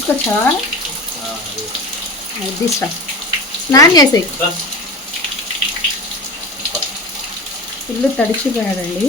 తీసుకొచ్చావా? తీసురా స్నానం చేసేయి. ఇల్లు తడిచిపోయాడండి.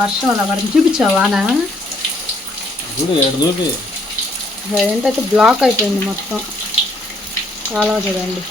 వర్షం అలా పడింది చూపించావా వాన చూడు ఏడు చూపి ఏంటంటే బ్లాక్ అయిపోయింది మొత్తం. కాలువ చూడండి.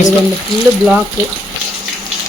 ఇదిగోండి ఫుల్ బ్లాక్.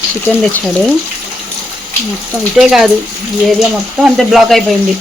చికెన్ తెచ్చాడు. మొత్తం ఇటే కాదు ఈ ఏరియా మొత్తం అంతే బ్లాక్ అయిపోయింది.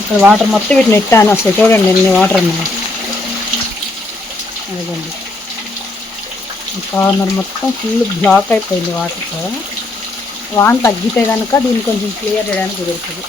ఇక్కడ వాటర్ మొత్తం వీటిని ఎట్టాను అసలు చూడండి ఎన్ని వాటర్ ఉన్నాయి. అదిగోండి. కార్నర్ మొత్తం ఫుల్ బ్లాక్ అయిపోయింది వాటర్తో వాన్ తగ్గితే కనుక దీన్ని కొంచెం క్లియర్ చేయడానికి కుదురుతుంది.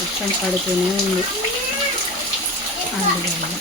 మొత్తం పడుతూనే ఉంది. అదిగోండి.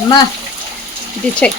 అమ్మా ఇది చెయ్యి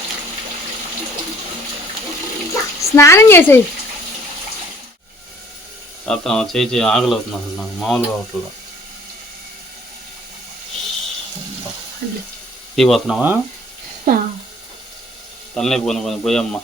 స్నానం చేసేది అతను చేయి చేయి ఆకలి అవుతుంది అసలు నాకు మామూలుగా అవట్లేదు టీ పోతున్నావా? తలనే పోను పోను పోయమ్మా.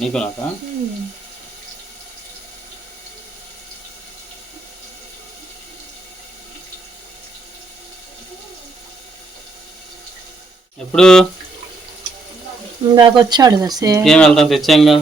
నీకు నాకా? ఎప్పుడు? ఇందాక వచ్చాడు కదా ఏం వెళ్తాం తెచ్చాంగా.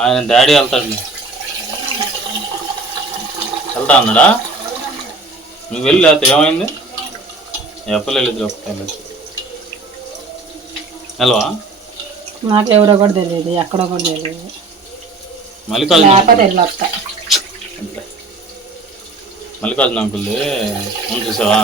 ఆయన డాడీ వెళ్తాడు. వెళ్తా అన్నాడా? నువ్వు వెళ్ళి లేకపోతే ఏమైంది? ఎప్పుడు వెళ్ళిద్దు ఒకసారి వెళ్ళవా నాకు ఎవరో కూడా తెలియదు ఎక్కడో కూడా తెలియదు. అంతే. మల్లికార్జున అంకుల్ది ఉంది చూసావా?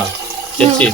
చర్చి.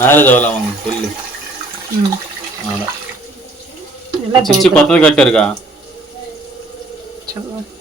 మ్యారేజ్ అవ్వాలా ఉంది పెళ్ళి. చర్చి కొత్తది కట్టారుగా.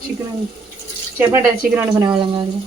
చికెన్ చెప్పండి చికెన్ వండుకునే వాళ్ళం కాదు.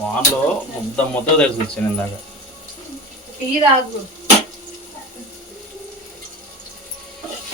వాన్లో ముద్ద ముద్ద తెలిసి వచ్చాను ఇందాక.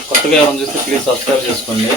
కొత్తగా ఎవరైనా చూస్తే ప్లీజ్ సబ్స్క్రైబ్ చేసుకోండి.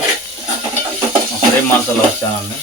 మా మసాలా వచ్చానండి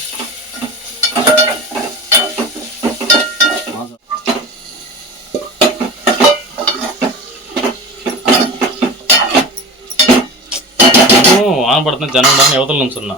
నేను జనం దాన్ని యువతల నుంచున్నా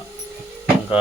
ఇంకా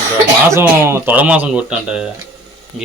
ఇంకా మాసం తొడ మాసం కొట్టంటే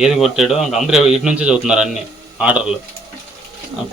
ఏది కొట్టాడు ఇంకా అందరూ ఇటు నుంచే చదువుతున్నారు అన్ని ఆర్డర్లు.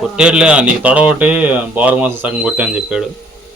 కొట్టేట్లే నీకు తొడ ఒకటి బోర మాసం సగం కొట్టే అని చెప్పాడు.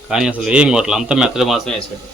కానీ అసలు ఏం కొట్టలే అంత మెత్తడి మాసం వేసాడు.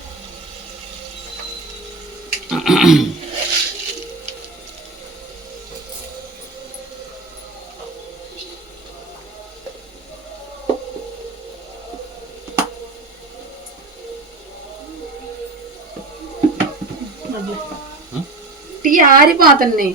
టీ ఆరిపోతుంది.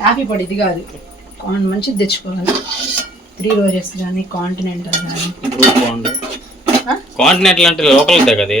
కాఫీ పొడి ఇది కాదు. కాన్ మంచిది తెచ్చుకోవాలి. త్రీ రోజెస్ కానీ కాంటినెంటల్ కానీ. కాంటినెంటల్ అంటే లోకల్దే కదా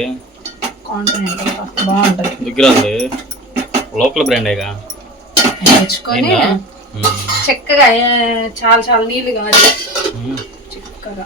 బాగుంటుంది. దిగ్గరాది లోకల్ బ్రాండేగా తెచ్చుకొని? చక్కగా చాలా చాలా నీళ్ళు కాదు. చక్కగా.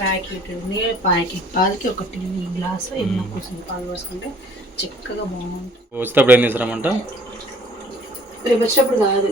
ప్యాకెట్ నీళ్ళ ప్యాకెట్ పాలకి ఒక టీ గ్లాసు ఎన్నో కూర్చుంది పాలు పోసుకుంటే చక్కగా బాగుంటుంది. వచ్చేటప్పుడు ఏం తీసుకురామంట రేపు వచ్చేటప్పుడు కాదు?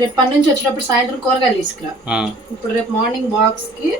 రేపు పని నుంచి వచ్చేటప్పుడు సాయంత్రం కూరగాయలు తీసుకురా. ఇప్పుడు రేపు మార్నింగ్ బాక్స్కి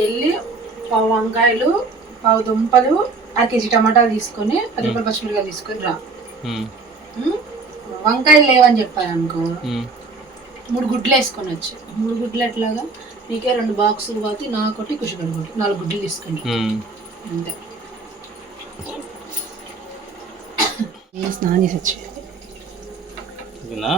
వెళ్ళి పావు వంకాయలు పావు దుంపలు అర కేజీ టమాటాలు తీసుకొని పది రూపాయలు పచ్చిమిరకాయలు తీసుకొని రా? వంకాయలు లేవని చెప్పాను అనుకో. మూడు గుడ్లు వేసుకొని వచ్చి. మూడు గుడ్లు ఎట్లాగా? నీకే రెండు బాక్సులు పోతే కుషిగడ ఒకటి నాలుగు గుడ్లు తీసుకుని ఉమ్. అంతే. నేను స్నానం చేసి వచ్చి.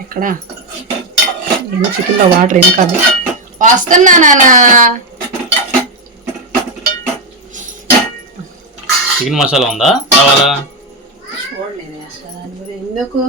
ఎక్కడ? చికెన్లో వాటర్ ఏం కాదు. వస్తున్నా నాన్న. చికెన్ మసాలా ఉందా? కావాలా? చూడలేదు అసలు దాని గురించి ఎందుకు?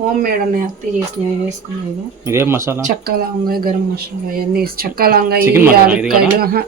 హోమ్ మేడ్ ఉన్నాయి అత్తి చేసినవి వేసుకునేవి ఇదేం మసాలా. చెక్క లవంగా గరం మసాలా అవన్నీ వేసి చెక్క లవంగా మసాలా ఇది యాలక్కాయలు ఆహా.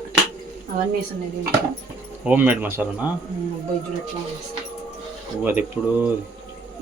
అవన్నీ వేసి ఉన్నాయి దీంట్లో హోమ్ మేడ్ మసాలానా? బొయ్యి చూడు ఎట్లా ఉంది. ఓ, అది ఎప్పుడు?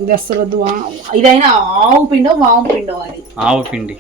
ఇది అసలు వద్దు వా- ఇదైనా ఆవు పిండో వాము పిండో అది. ఆవు పిండి.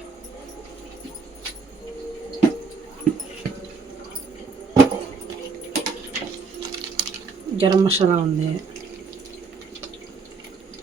గరం మసాలా ఉంది.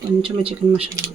కొంచెం చికెన్ మసాలా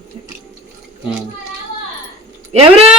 ఉమ్. ఎవరు?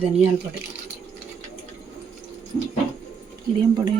ధనియాల పొడి. ఇదేం పొడి?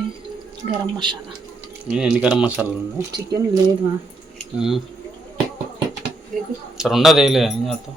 గరం మసాలా. ఎన్ని గరం ఉన్నాయి? చికెన్ లేదుమా. సరే ఉండదు వేయలే ఏం చేస్తాం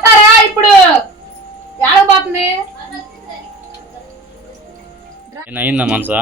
ఏ పోతారా ఇప్పుడు? ఎక్కడ పోతుంది? ఏం అయిందా మనసా?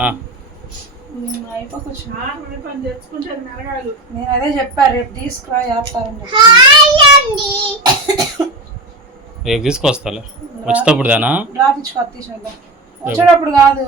నేను అదే చెప్పా రేపు తీసుకురా రేపు తీసుకొస్తాలే. కొత్త తీసేద్దాం వచ్చేటప్పుడు కాదు?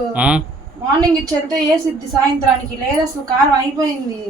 మార్నింగ్ ఇచ్చి వెళ్తే వేసిద్ది సాయంత్రానికి? లేదు అసలు కారం అయిపోయింది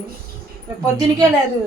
రేపు పొద్దునకే లేదు.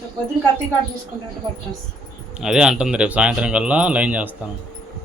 రేపు పొద్దున కత్తి కాడ తీసుకుంటే పట్టేస్తా అదే అంటుంది రేపు సాయంత్రం కల్లా లైన్ చేస్తాను.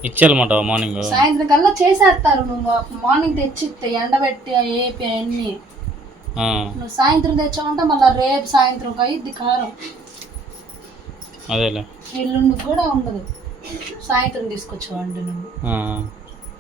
ఇచ్చేయాలన్నమాట మార్నింగ్ సాయంత్రం కల్లా చేసేస్తారు నువ్వు. మార్నింగ్ తెచ్చిస్తే ఎండబెట్టి ఏపి అన్ని. నువ్వు సాయంత్రం తెచ్చావంటే మళ్ళీ రేపు సాయంత్రం అయ్యిద్ది కారం. అదేలే. ఎల్లుండి కూడా ఉండదు. సాయంత్రం తీసుకొచ్చేవాడి నువ్వు.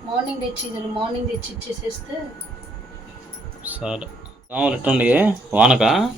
మార్నింగ్ తెచ్చి మార్నింగ్ తెచ్చి ఇచ్చేసేస్తే. సరే. ఎట్టుండి? వానకా?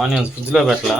ఆనియన్స్ ఫ్రిడ్జ్లో పెట్టలా?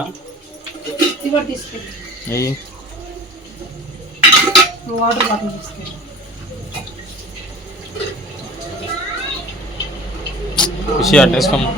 నెయ్యి వాటర్ బాటిల్ ఖుషి అట్ట వేసుకోమ్మ.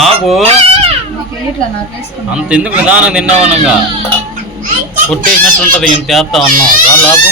ఆగు. అంత ఎందుకు నిదానం తిన్నావనగా కొట్టేసినట్టు ఉంటుంది ఇంత వేస్తా అన్నావు? చాలు ఆపు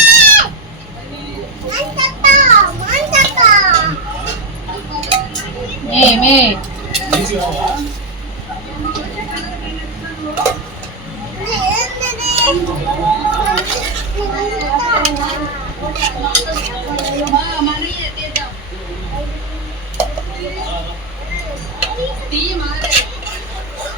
ఏమే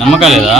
నిమ్మకాయ లేదా?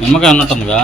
నిమ్మకాయ ఉన్నట్టుందిగా.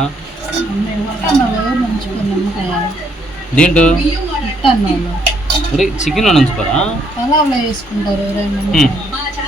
దేంటో? ఒరే చికెన్ నంచుకోరా.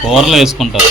కూరలో వేసుకుంటారు.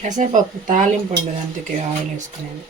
పెసరపప్పు తాలింపు ఉండదు అందుకే ఆయిల్ వేసుకునేది.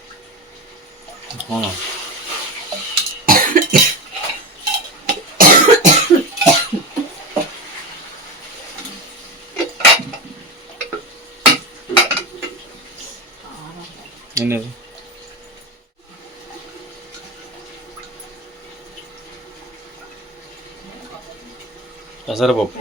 పెసరపప్పు.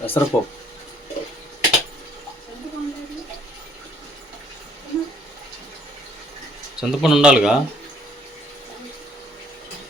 పెసరపప్పు. చింతపండు ఉండాలిగా?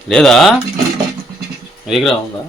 లేదా? దగ్గర ఉందా?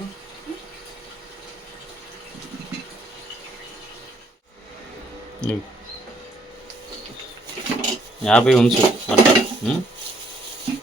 యాభై ఉంచు అట్లా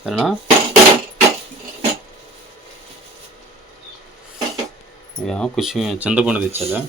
సరేనా? ఖుషి చింతపండు తెచ్చాగా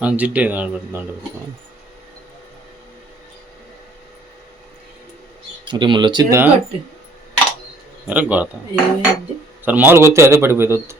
ఆ, జిడ్డు ఏదో ఆడబెట్టు దాంట్లో పెట్టుకో మరి మళ్ళీ వచ్చిద్దా? సరే మామూలుగా వస్తే అదే పడిపోయేది వద్దు.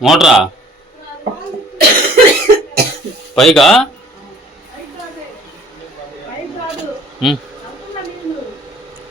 మోటరా? పైగా.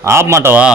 ఆపమంటావా?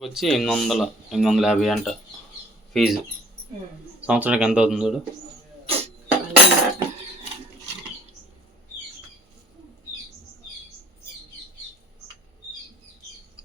వచ్చి ఎనిమిది వందల ఎనిమిది వందల యాభై అంట ఫీజు. సంవత్సరానికి ఎంత అవుతుంది చూడు?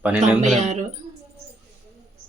పన్నెండు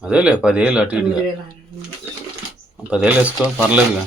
అదేలే పదేళ్ళు అటు ఇటుగా ఆరు. పదేళ్ళు వేసుకో పర్లేదుగా.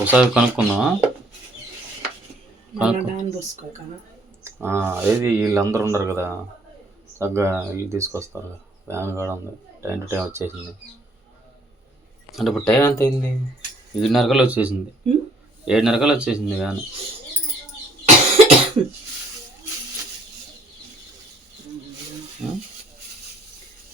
ఒకసారి కనుక్కుందామా? అదేది వీళ్ళందరూ ఉండరు కదా. చక్కగా ఇల్లు తీసుకొస్తారు వ్యాన్ కూడా ఉంది. టైం టు టైం వచ్చేసింది. అంటే ఇప్పుడు టైం ఎంత అయింది? ఏడున్నర కల్లా వచ్చేసింది. ఉమ్. ఏడున్నర కల్లా వచ్చేసింది వ్యాన్ ఆ?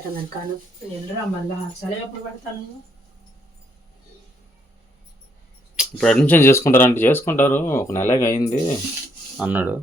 సరే మరి కాను వెళ్ళరా మళ్ళా సరే ఎప్పుడు పడతాను ఇప్పుడు అడ్మిషన్ చేసుకుంటారంటే చేసుకుంటారు. ఒక నెలగా అయింది అన్నాడు.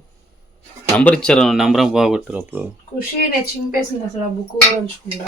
నెంబర్ ఇచ్చారు నెంబర్ బాగొట్టారు అప్పుడు. ఖుషి నేను చింపేసింది అసలు ఆ బుక్ కూడా. ఉంచకుండా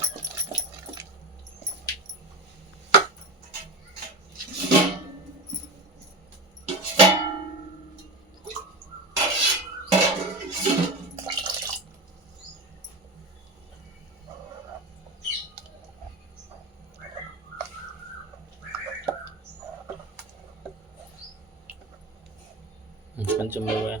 కొంచెం.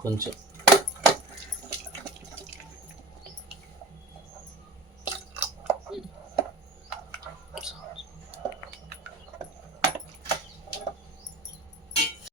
కొంచెం